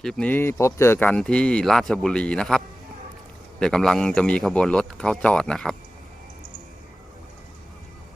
คลิปนี้พบเจอกันที่ราชบุรีนะครับ เดี๋ยวกำลังจะมีขบวนรถเข้าจอดนะครับ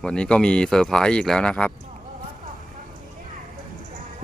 วันนี้ก็มีเซอร์ไพรส์อีกแล้วนะครับ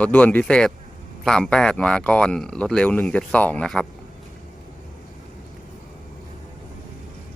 รถด่วนพิเศษ 38 มาก่อนรถเร็ว 172 นะครับ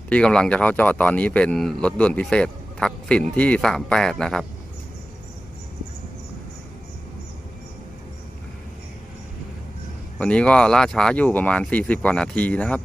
ที่กำลังจะเข้าจอดตอนนี้เป็นรถด่วนพิเศษทักษิณที่ 38 นะครับ วันนี้ก็ล่าช้าอยู่ประมาณ 40 กว่านาทีนะครับ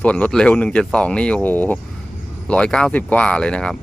ส่วนรถเร็ว 172 นี่โอ้โห 190 กว่าเลยนะครับ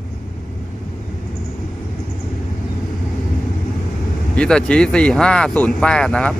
ยิตาชิ4508 นะครับ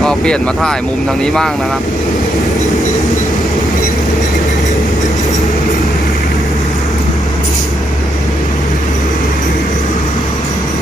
ก็เปลี่ยนมาถ่ายมุมทางนี้บ้างนะครับ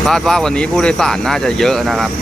คาดว่าวันนี้ผู้โดยสารน่าจะเยอะนะครับ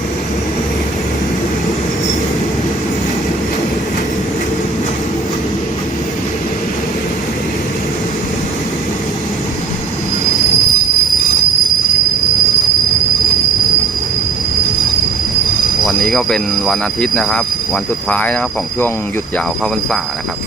วันนี้ก็เป็นวันอาทิตย์นะครับ วันสุดท้ายนะครับของช่วงหยุดยาวเข้าพรรษานะครับ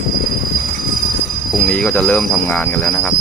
พรุ่งนี้ก็จะเริ่มทำงานกันแล้วนะครับ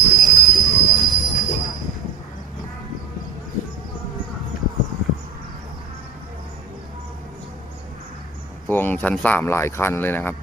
พวงชั้นสามหลายคันเลยนะครับ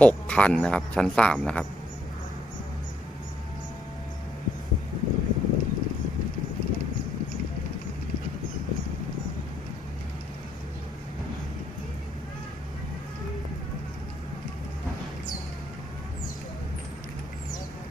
หกคันนะครับ ชั้นสามนะครับ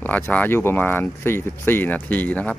ราช้าอยู่ประมาณ 44 นาทีนะครับ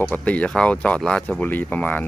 ปกติจะเข้าจอดราชบุรีประมาณ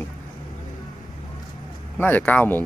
น่าจะ9โมง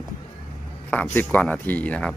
30กว่านาทีนะครับ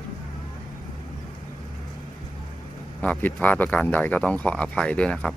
ถ้าผิดพลาดประการใดก็ต้องขออภัยด้วยนะครับ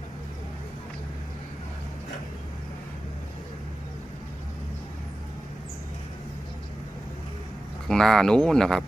ข้างหน้านู้นนะครับ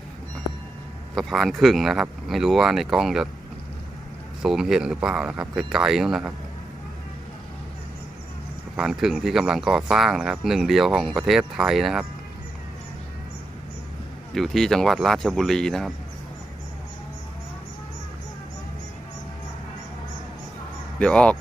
สะพานครึ่งนะครับ ไม่รู้ว่าในกล้องจะซูมเห็นหรือเปล่านะครับไกลๆนู่นนะครับ พานขึ่งที่กำลังก่อสร้างนะครับหนึ่งเดียวของประเทศไทยนะครับ อยู่ที่จังหวัดราชบุรีนะครับ เดี๋ยวออก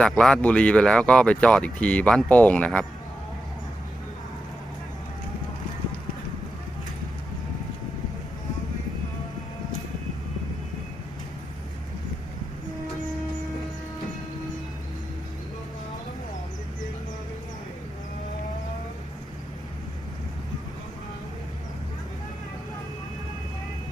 จากราชบุรีไปแล้วก็ไปจอดอีกทีบ้านโป่งนะครับ